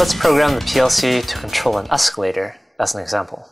Let's program the PLC to control an escalator as an example.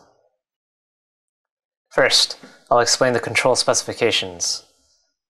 First, I'll explain the control specifications.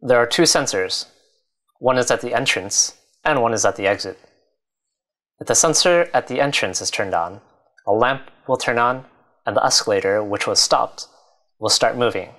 There are two sensors. One is at the entrance, and one is at the exit. If the sensor at the entrance is turned on, a lamp will turn on, and the escalator, which was stopped, will start moving.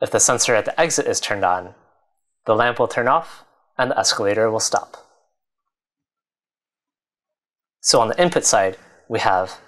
If the sensor at the exit is turned on, the lamp will turn off, and the escalator will stop. So on the input side, we have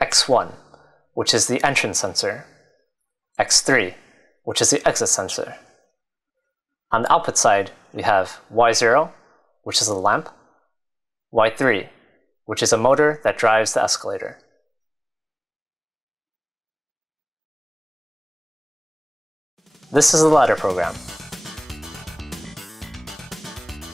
X1, which is the entrance sensor, X3, which is the exit sensor. On the output side, we have Y0, which is the lamp, Y3, which is a motor that drives the escalator. This is the ladder program.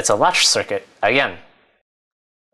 It's a latch circuit again.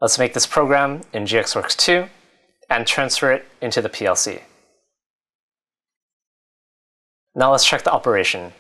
Let's make this program in GXWorks 2 and transfer it into the PLC. Now let's check the operation.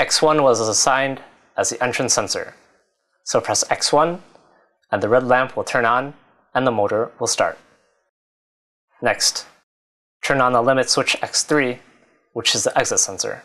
X1 was assigned as the entrance sensor. So press X1 and the red lamp will turn on and the motor will start. Next, turn on the limit switch X3, which is the exit sensor.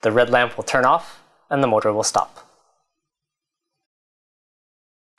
The red lamp will turn off and the motor will stop.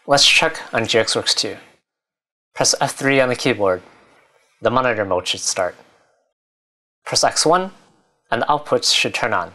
Let's check on GXWorks 2. Press F3 on the keyboard. The monitor mode should start. Press X1 and the outputs should turn on.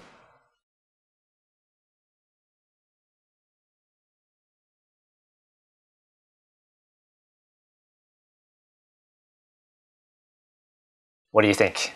What do you think?